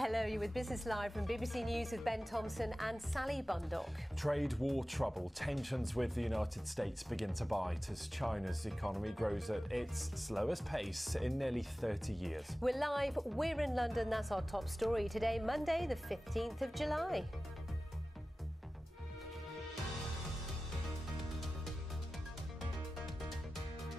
Hello, you're with Business Live from BBC News with Ben Thompson and Sally Bundock. Trade war trouble, tensions with the United States begin to bite as China's economy grows at its slowest pace in nearly 30 years. We're live, we're in London, that's our top story today, Monday, the 15th of July.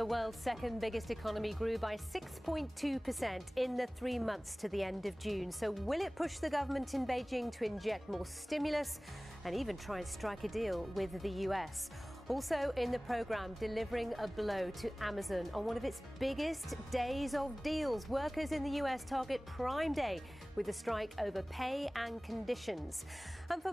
The world's second biggest economy grew by 6.2% in the three months to the end of June. So, will it push the government in Beijing to inject more stimulus and even try and strike a deal with the US? Also in the programme, delivering a blow to Amazon on one of its biggest days of deals. Workers in the US target Prime Day with a strike over pay and conditions. And for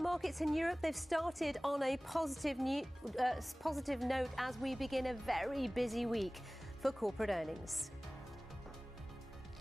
markets in Europe, they've started on a positive, new, uh, positive note as we begin a very busy week for corporate earnings.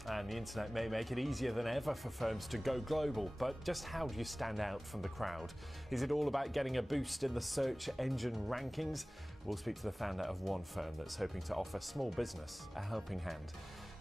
And the internet may make it easier than ever for firms to go global, but just how do you stand out from the crowd? Is it all about getting a boost in the search engine rankings? We'll speak to the founder of one firm that's hoping to offer small business a helping hand.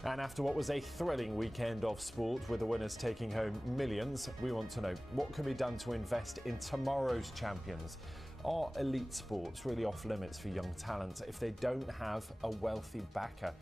And after what was a thrilling weekend of sport with the winners taking home millions, we want to know what can be done to invest in tomorrow's champions. Are elite sports really off limits for young talent if they don't have a wealthy backer?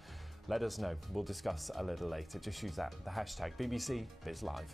Let us know. We'll discuss a little later. Just use that, the hashtag BBC BizLive.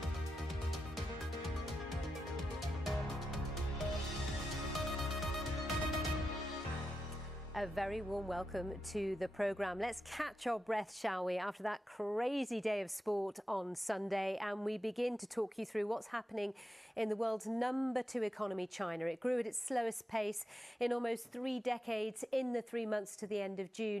A very warm welcome to the programme. Let's catch our breath, shall we, after that crazy day of sport on Sunday. And we begin to talk you through what's happening in the world's number two economy, China. It grew at its slowest pace in almost three decades in the three months to the end of June.